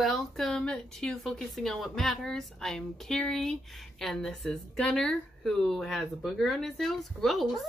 Welcome to Focusing on What Matters. I'm Kari, and this is Gunner, who has a booger on his nose. Gross.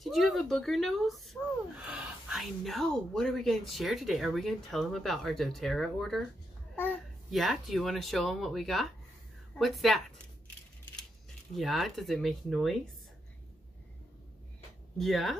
Did you have a booger nose? I know. What are we going to share today? Are we going to tell him about our doTERRA order? Yeah? Do you want to show him what we got? What's that? Yeah? Does it make noise? Yeah?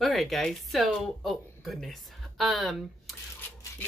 All right, guys. So, oh, goodness. Um,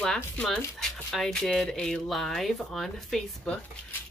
last month I did a live on Facebook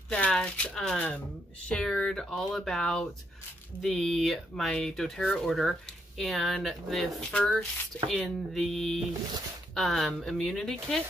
that um, shared all about the my doTERRA order and the first in the um, immunity kit.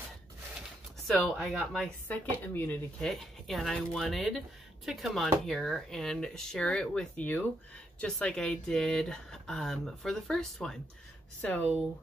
So I got my second immunity kit and I wanted to come on here and share it with you just like I did um, for the first one. So,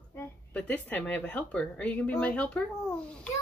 but this time I have a helper. Are you gonna be my helper?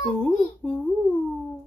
Ooh, ooh.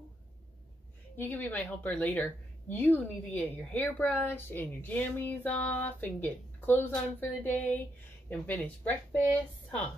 You can be my helper later. You need to get your hairbrush and your jammies off and get clothes on for the day and finish breakfast, huh?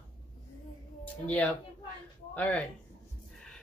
Yep. All right.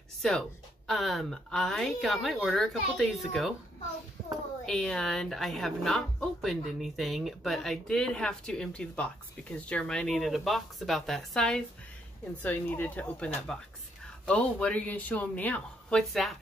So, um, I got my order a couple days ago and I have not opened anything, but I did have to empty the box because Jeremiah needed a box about that size, and so I needed to open that box. Oh, what are you going to show him now? What's that?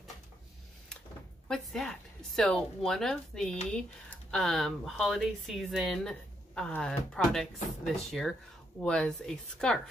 What's that? So one of the um, holiday season uh, products this year was a scarf.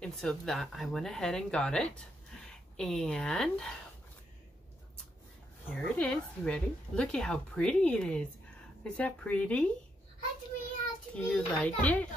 And so that I went ahead and got it. And here it is. You ready? Look at how pretty it is. Is that pretty? Do you like it?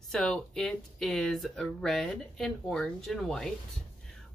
So it is red and orange and white,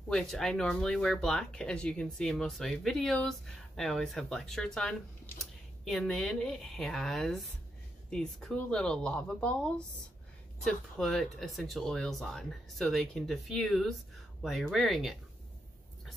which I normally wear black, as you can see in most of my videos. I always have black shirts on. And then it has these cool little lava balls to put essential oils on so they can diffuse while you're wearing it.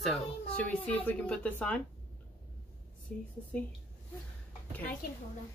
So, should we see if we can put this on? See, see? Okay. I can hold him.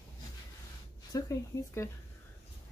It's okay, he's good.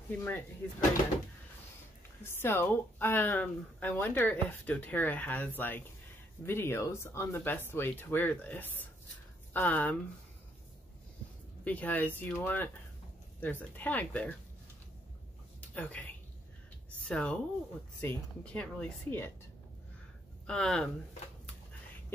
He might, he's probably done. So, um, I wonder if doTERRA has like videos on the best way to wear this. Um, because you want, there's a tag there. Okay, so let's see, you can't really see it. Um,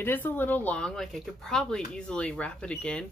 it is a little long, like I could probably easily wrap it again.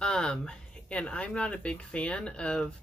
Um, and I'm not a big fan of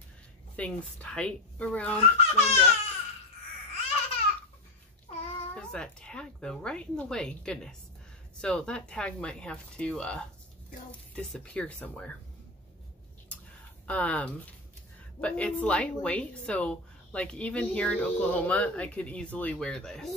things tight around my neck. There's that tag though, right in the way, goodness. So that tag might have to uh, disappear somewhere. Um, but it's lightweight, so like even here in Oklahoma, I could easily wear this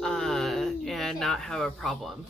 uh, and not have a problem.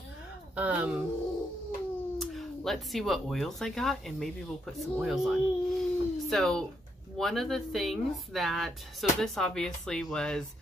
Um, let's see what oils I got and maybe we'll put some oils on. So one of the things that, so this obviously was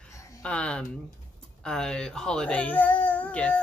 um, a holiday gift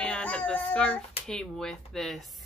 and the scarf came with this,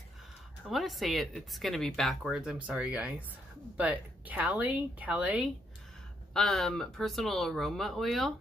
I want to say it, it's going to be backwards, I'm sorry guys, but Calais, Calais um, personal aroma oil.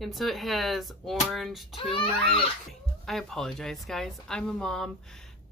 And so it has orange, turmeric, I apologize, guys. I'm a mom.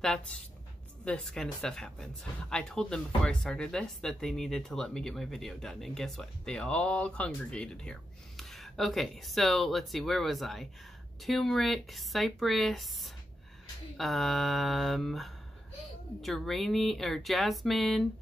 That's this kind of stuff happens. I told them before I started this that they needed to let me get my video done. And guess what? They all congregated here. Okay, so let's see. Where was I? Turmeric, cypress, um, geranium or jasmine,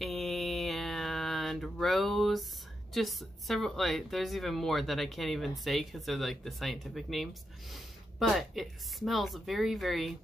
and rose. Just several, like, there's even more that I can't even say because they're like the scientific names but it smells very, very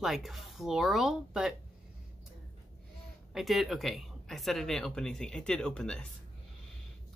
like floral, but I did, okay, I said I didn't open anything. I did open this.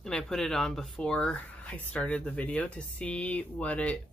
And I put it on before I started the video to see what it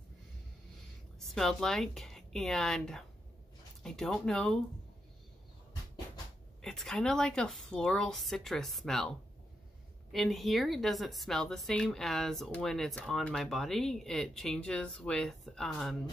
smelled like. And I don't know it's kind of like a floral citrus smell in here, it doesn't smell the same as when it's on my body. It changes with um,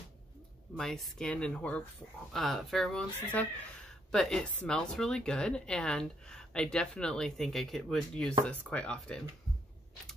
my skin and uh, pheromones and stuff, but it smells really good, and I definitely think I could would use this quite often.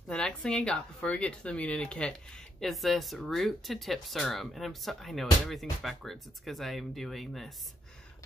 The next thing I got before we get to the immunity kit is this root to tip serum. And I'm so, I know everything's backwards. It's because I'm doing this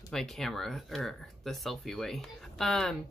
with my camera or the selfie way. Um,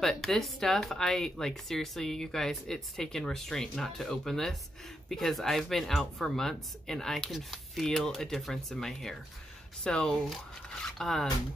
but this stuff, I like seriously, you guys, it's taken restraint not to open this because I've been out for months and I can feel a difference in my hair. So, um,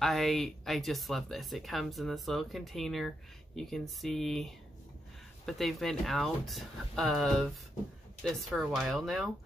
I, I just love this. It comes in this little container. You can see, but they've been out of this for a while now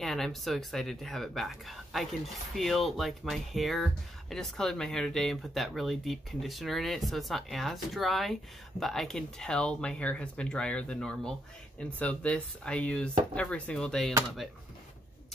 and I'm so excited to have it back. I can feel like my hair, I just colored my hair today and put that really deep conditioner in it so it's not as dry, but I can tell my hair has been drier than normal. And so this I use every single day and love it.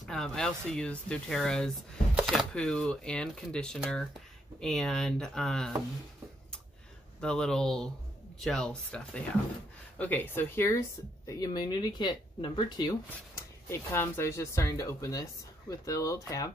Um, I also use doTERRA's shampoo and conditioner and um, the little gel stuff they have. Okay, so here's the immunity kit number two. It comes, I was just starting to open this with the little tab.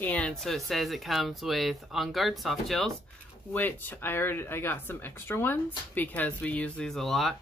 And so it says it comes with On Guard soft gels, which I already, I got some extra ones because we use these a lot.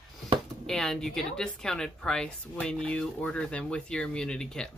And you get a discounted price when you order them with your immunity kit.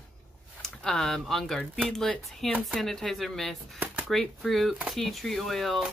Um, On Guard beadlets, hand sanitizer mist, grapefruit, tea tree oil,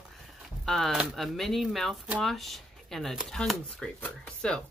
um, a mini mouthwash, and a tongue scraper. So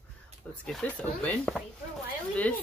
let's get this open. This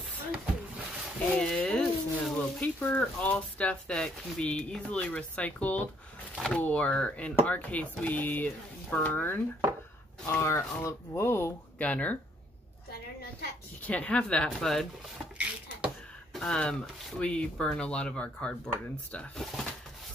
is a little paper, all stuff that can be easily recycled or in our case we burn our olive, whoa, Gunner. Gunner, no touch. You can't have that, bud. Um, we burn a lot of our cardboard and stuff.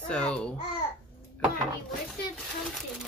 So, okay. Mommy, where's the pumpkin?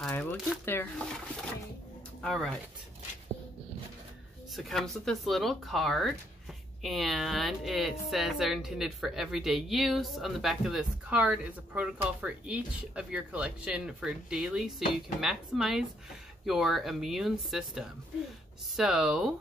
I will get there. Okay. All right. So it comes with this little card and it says they're intended for everyday use. On the back of this card is a protocol for each of your collection for daily so you can maximize your immune system. So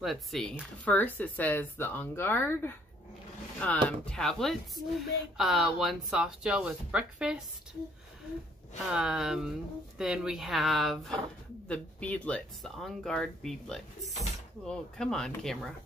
let's see. First it says the On Guard um, tablets, uh, one soft gel with breakfast. Um, then we have the beadlets, the On Guard beadlets. Oh, come on, camera.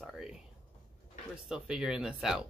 Sorry. We're still figuring this out.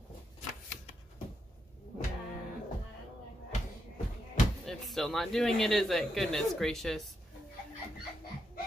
It's still not doing it, is it? Goodness gracious.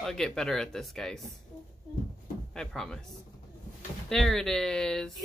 I'll get better at this, guys. I promise. There it is.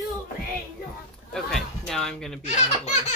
Okay, now I'm gonna be out of order.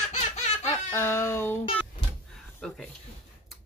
Uh-oh. Okay.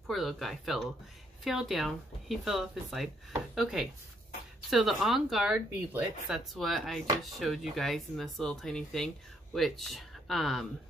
Poor little guy fell fell down. He fell off his slide. Okay. So the On Guard beadlets, that's what I just showed you guys in this little tiny thing, which, um,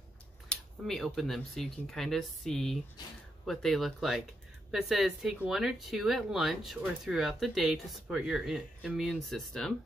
let me open them so you can kind of see what they look like. But it says take one or two at lunch or throughout the day to support your immune system.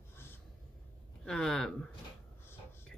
Um,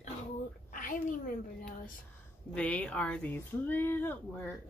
Oh, I remember those. They are these little, where,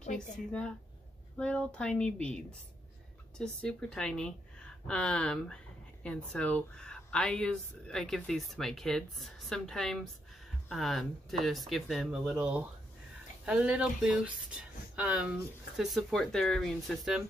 can Right you there. see that? Little tiny beads. Just super tiny. Um, and so I use, I give these to my kids sometimes, um, to just give them a little, a little boost, um, to support their immune system.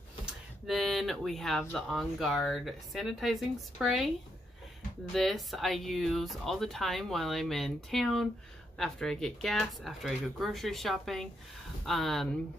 Then we have the On Guard sanitizing spray. This I use all the time while I'm in town, after I get gas, after I go grocery shopping. Um,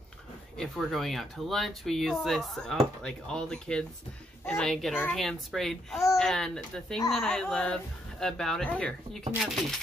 if we're going out to lunch, we use this, uh, like all the kids and I get our hands sprayed. And the thing that I love about it, here, you can have these.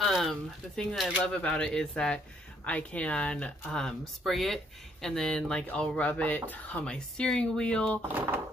Um, the thing that I love about it is that I can um, spray it and then like I'll rub it on my steering wheel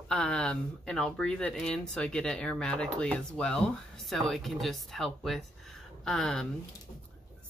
um, and I'll breathe it in so I get it aromatically as well. So it can just help with um,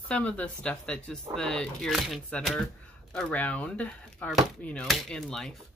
some of the stuff that just the irritants that are around are, you know, in life.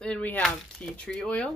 Then we have tea tree oil.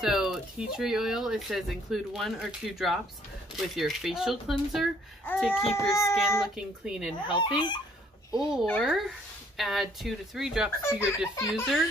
So tea tree oil, it says include one or two drops with your facial cleanser to keep your skin looking clean and healthy. Or add two to three drops to your diffuser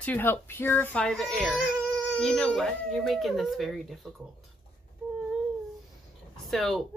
to help purify the air. You know what? You're making this very difficult. So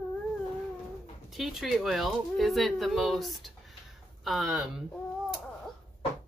tea tree oil isn't the most um,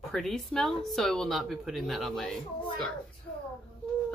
pretty smell, so I will not be putting that on my scarf.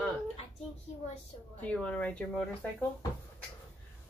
Uh, I think he wants to do you want to ride your motorcycle?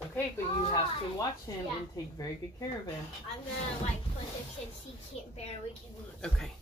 Okay, but you have to watch him Yeah. and take very good care of him. I'm gonna like put it since he can't bear we can leave. Okay.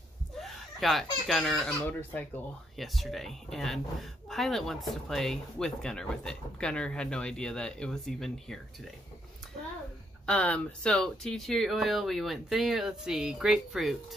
Got Gunner a motorcycle yesterday, and Pilot wants to play with Gunner with it. Gunner had no idea that it was even here today. Wow. Um, so tea tree oil, we went there. Let's see, grapefruit,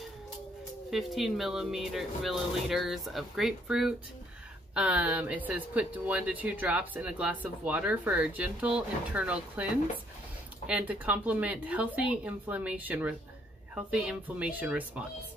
15 millimeter milliliters of grapefruit. Um, it says put one to two drops in a glass of water for a gentle internal cleanse and to complement healthy inflammation, healthy inflammation response.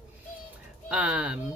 Um,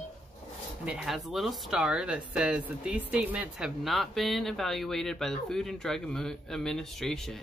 and it has a little star that says that these statements have not been evaluated by the Food and Drug Administration.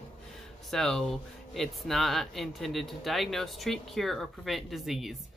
So it's not intended to diagnose, treat, cure, or prevent disease.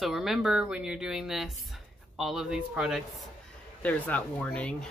So remember when you're doing this, all of these products, there's that warning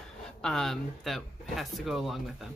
um, that has to go along with them.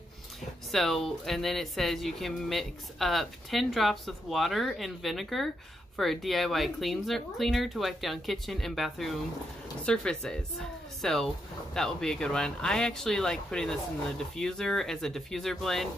So, and then it says you can mix up 10 drops with water and vinegar for a DIY cleanser, cleaner to wipe down kitchen and bathroom surfaces. So that will be a good one. I actually like putting this in the diffuser as a diffuser blend.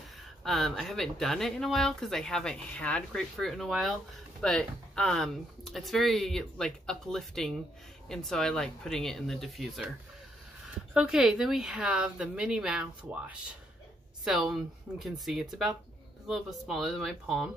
Um, I haven't done it in a while because I haven't had grapefruit in a while, but um, it's very like uplifting, and so I like putting it in the diffuser. Okay, then we have the mini mouthwash. So you can see it's about a little bit smaller than my palm.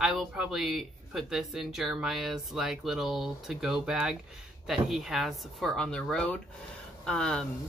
I will probably put this in Jeremiah's like little to-go bag that he has for on the road. Um,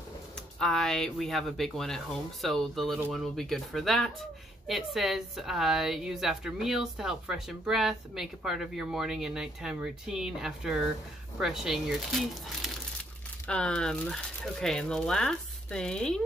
I we have a big one at home, so the little one will be good for that. It says uh, use after meals to help freshen breath. Make a part of your morning and nighttime routine after brushing your teeth. Um, okay, and the last thing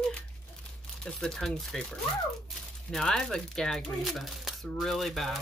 is the tongue scraper. Now I have a gag reflex really bad.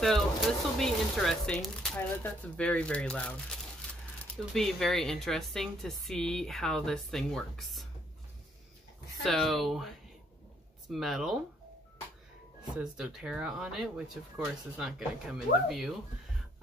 So this will be interesting. Pilot, that's very, very loud. It'll be very interesting to see how this thing works. So it's metal. Says doTERRA on it, which of course is not going to come into view.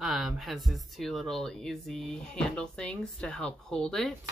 Um, has these two little easy handle things to help hold it.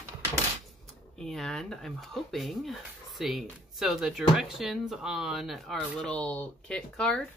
And I'm hoping, see, so the directions on our little kit card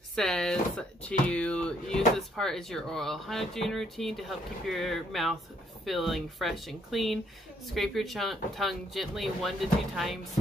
says to use this part as your oral hygiene routine to help keep your mouth feeling fresh and clean. Scrape your tongue gently one to two times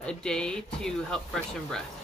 a day to help freshen breath.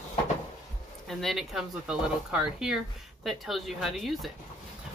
And then it comes with a little card here that tells you how to use it.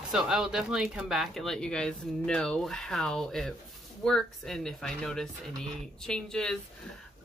So I will definitely come back and let you guys know how it works and if I notice any changes.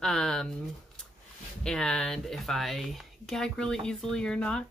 Um, and if I gag really easily or not.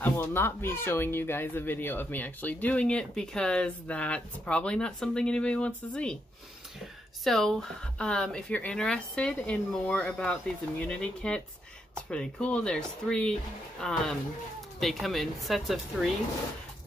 I will not be showing you guys a video of me actually doing it because that's probably not something anybody wants to see. So um, if you're interested in more about these immunity kits, it's pretty cool. There's three. Um, they come in sets of three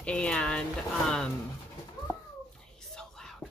and um, he's so loud.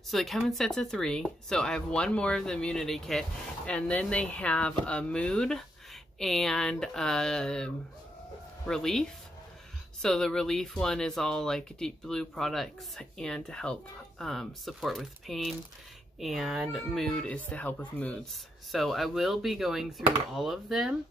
So they come in sets of three. So I have one more of the immunity kit and then they have a mood and a relief. So the relief one is all like deep blue products and to help um, support with pain and mood is to help with moods. So I will be going through all of them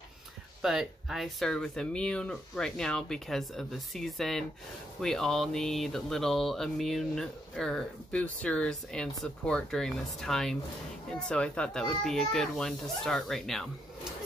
but I started with immune right now because of the season. We all need little immune or boosters and support during this time. And so I thought that would be a good one to start right now.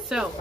So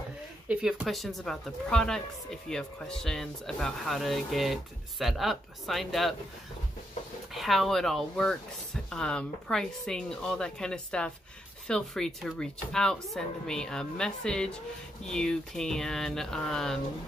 if you have questions about the products, if you have questions about how to get set up, signed up, how it all works, um, pricing, all that kind of stuff, feel free to reach out, send me a message. You can um,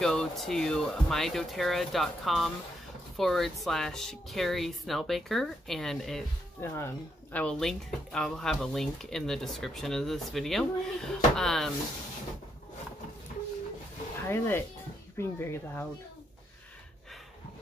go to mydoterra.com forward slash Kari Snellbaker and it um, I will link I will have a link in the description of this video. Um, Pilot, you're being very loud.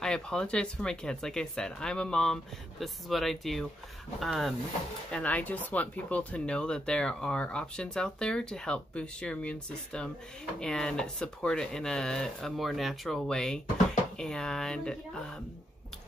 I apologize for my kids. Like I said, I'm a mom. This is what I do. Um, and I just want people to know that there are options out there to help boost your immune system and support it in a, a more natural way. And um,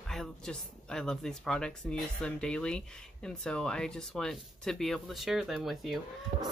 I just, I love these products and use them daily. And so I just want to be able to share them with you.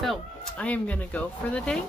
So I am going to go for the day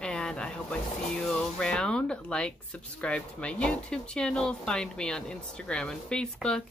and I hope I see you around. Like, subscribe to my YouTube channel, find me on Instagram and Facebook.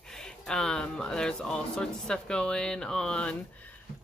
Um, there's all sorts of stuff going on,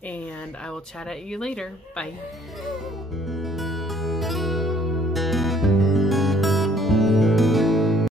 and I will chat at you later. Bye.